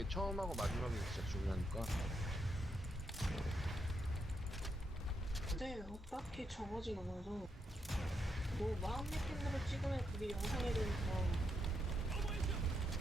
그게 처음하고 마지막이 진짜 중요하니까. 근데 딱히 정하진 않아서 뭐 마음 대로 찍으면 그게 영상이 되니까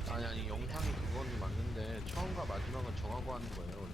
아니 아니 영상이 그건 맞는데 처음과 마지막은 정하고 하는 거예요 원래.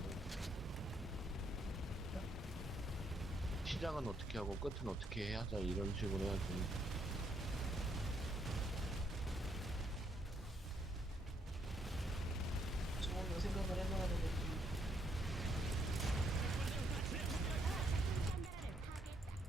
시작은 어떻게 하고 끝은 어떻게 해야 하자 이런 식으로 해야지. 저는 생각을 해봐야 되겠지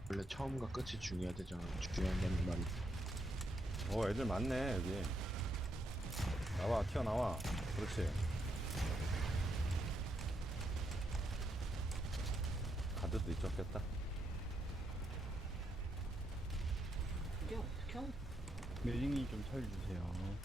원래 처음과 끝이 중요하대잖아. 중요한다는 말이. 어 애들 많네 여기 나와 튀어나와 그렇지 가드도 있었겠다 이게 어떻게 하는 멜링이 좀 살려주세요.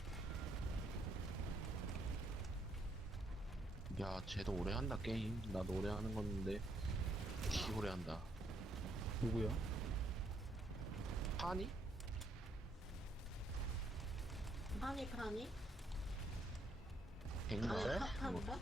야, 쟤도 오래 한다 게임. 나도 오래 하는 건데 기 오래 한다. 누구요? 파니? 파니 파니? 백날? 파파인가?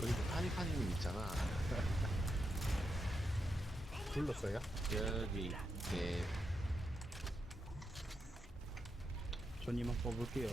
여기 그 파니 파니님 있잖아. 불렀어요? 여기 네 한번 뽑을게요.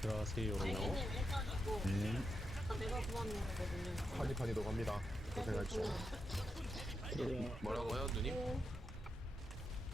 들어가세요. 애기님 일단 이거 네. 아까 내가 구하는 거거든요 파니파니도 갑니다. 고생하셨죠. 뭐라고요, 누님? 오,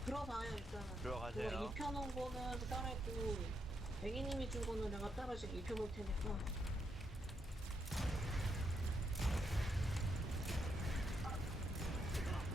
들어봐요 일단은 들어가세요. 뭐 입혀놓은 거는 따라했고 애기님이 준 거는 내가 따라 지금 입혀볼 테니까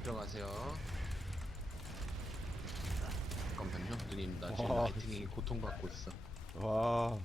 들어가세요. 잠깐만요, 누님. 나 지금 와. 라이팅이 고통받고 있어. 와,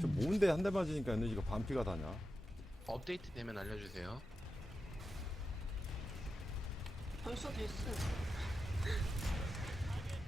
저 뭔데 한 대 맞으니까 에너지가 반피가 다냐? 업데이트 되면 알려주세요. 벌써 됐어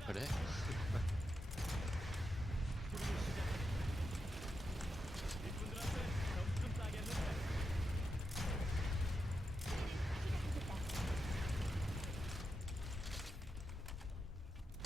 그래?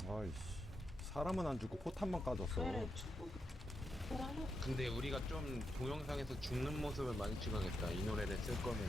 아이씨, 사람은 안 죽고 포탄만 까졌어. 그래 근데 우리가 좀 동영상에서 죽는 모습을 많이 찍어야겠다. 이 노래를 쓸 거면.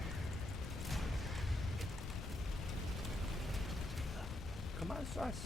그만 쏴, 씨.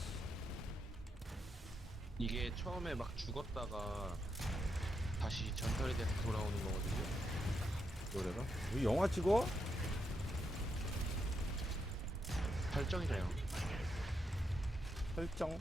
이게 처음에 막 죽었다가 다시 전설이 돼서 돌아오는 거거든요. 노래가 우리 영화 찍어? 설정이래요. 설정.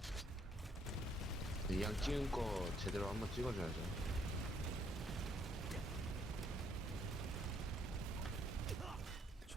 이왕 찍은 거 제대로 한번 찍어줘야죠.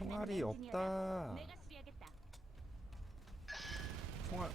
총알이 없다. 내가 수리하겠다. 총알.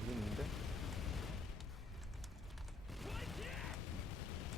여기 있는데?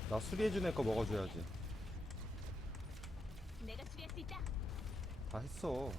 나 수리해준 애거 먹어줘야지. 내가 수리할 수 있다. 다 했어.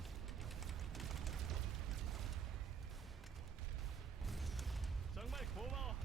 정말 고마워.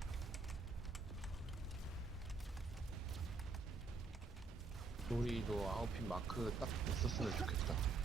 우리도 아웃핀 마크 딱 있었으면 좋겠다.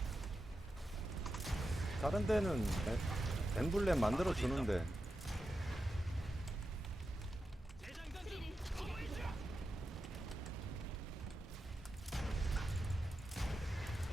다른 데는 엠- 엠블렘 만들어 주는데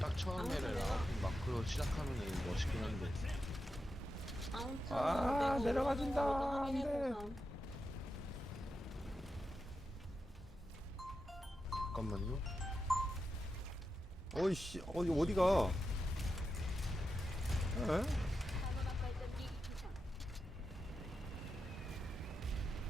딱 처음에는 아웃핀 마크로 시작하는 게 멋있긴 한데. 아무튼 아, 내가 내려가진다. 오늘 거안 돼. 확인해보자. 잠깐만요. 어이씨 어디 어디가? 에? 방어막 발전기 이상.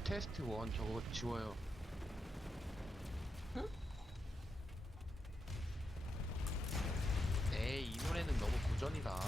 테스트 원 저거 지워요. 에이 이 노래는 너무 고전이다.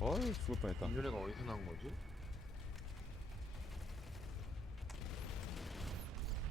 어이 죽을 뻔했다. 이 노래가 어디서 나온 거지?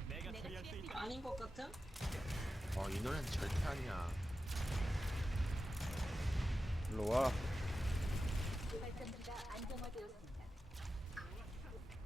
내가 처리할 수. 있다. 아닌 것 같은? 어, 이 노래는 절대 아니야. 일로 와. 발전기가 안정화되었습니다.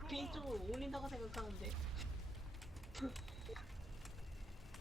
개인적으로 어울린다고 생각하는데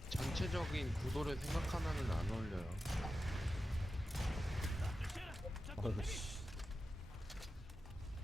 전체적인 구도를 생각하면은 안 어울려요. 어이씨.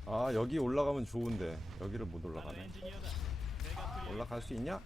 아 여기 올라가면 좋은데 여기를 못 올라가네. 올라갈 수 있냐?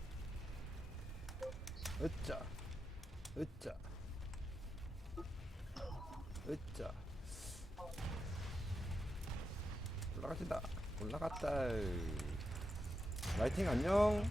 으짜 으짜 으짜. 올라가시다. 올라갔다. 라이팅 안녕.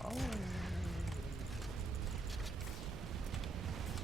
아우.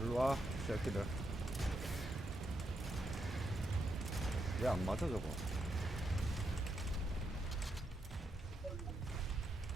일로와 새끼들. 왜 안 맞아 저거?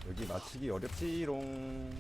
여기 맞히기 어렵지롱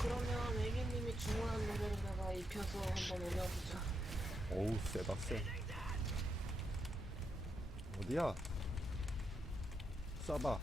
그러면 애기님이 주문한 노래에 입혀서 한번 올려보자. 어우 세다 세 어디야? 쏴봐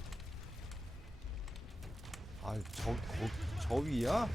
아저 거, 저 위야?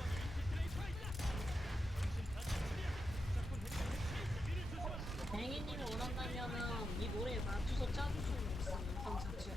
애기님이 원한다면은 이 노래에 맞춰서 짜줄 수는 있어. 영상 자체를.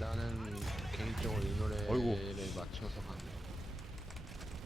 나는 개인적으로 이 노래를 어이구. 맞춰서 가.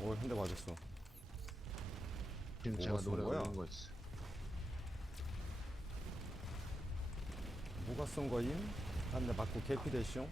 어한 대 맞았어 지금 제가 쏜 노래 거야? 올린 거 있어. 뭐가 쏜 거임? 한 대 맞고 개피 대숑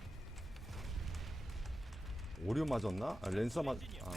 오류 맞았나? 아 랜서 맞.. 아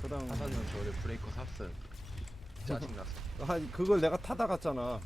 그 다음 하사님 저 어제 브레이커 샀어요. 짜증났어. 아 그걸 내가 타다 갔잖아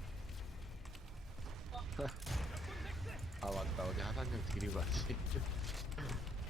아 맞다 어제 하사님 드리고 왔지.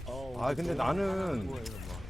아 근데 나는 뭐예요 막.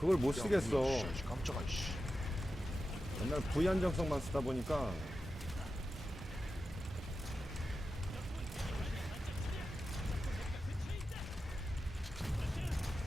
그걸 못 쓰겠어. 야, 씨, 깜짝아 씨. 맨날 V 안정성만 쓰다 보니까.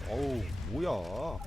어우 뭐야?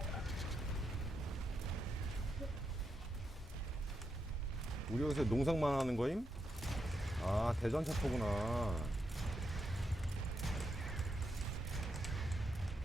우리 여기서 농상만 하는 거임? 아 대전차포구나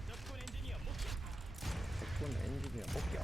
적군 엔지니어 목표. 적 군 엔지니어 뽑겨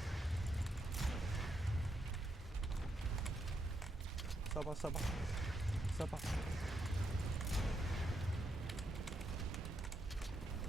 써봐 써봐. 써봐.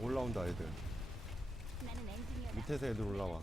올라온다 애들. 나는. 밑에서 애들 올라와.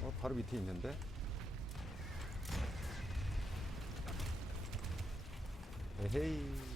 어 바로 밑에 있는데? 에헤이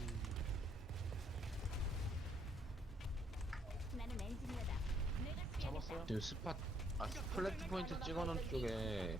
잡았어요? 지금 스팟 아 플래트 포인트 찍어놓은 쪽에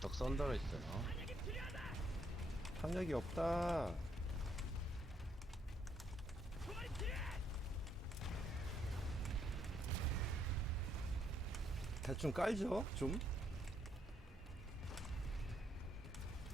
적 썬더가 있어요. 탄력이 없다 대충 깔죠 좀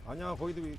아니야 거기도 이-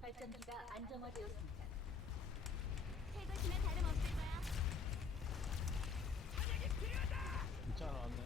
발전기가 안정화되었습니다.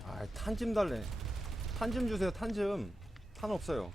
아, 탄좀 달래. 탄 좀 주세요, 탄 좀. 탄 없어요.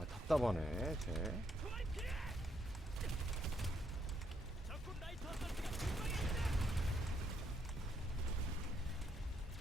아, 답답하네, 쟤.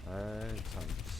에이, 참.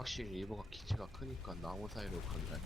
확실히 리버가 기체가 크니까 나무 사이로 간다니.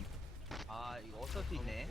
아 이거 어쩔 수 있네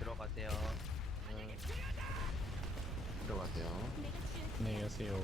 들어가세요 들어가세요. 내가 치유 안녕히 가세요.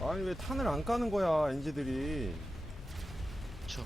아니, 왜 탄을 안 까는 거야, 엔지들이. 쳐.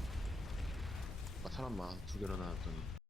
아, 사람 많아 두 개로 나왔더니.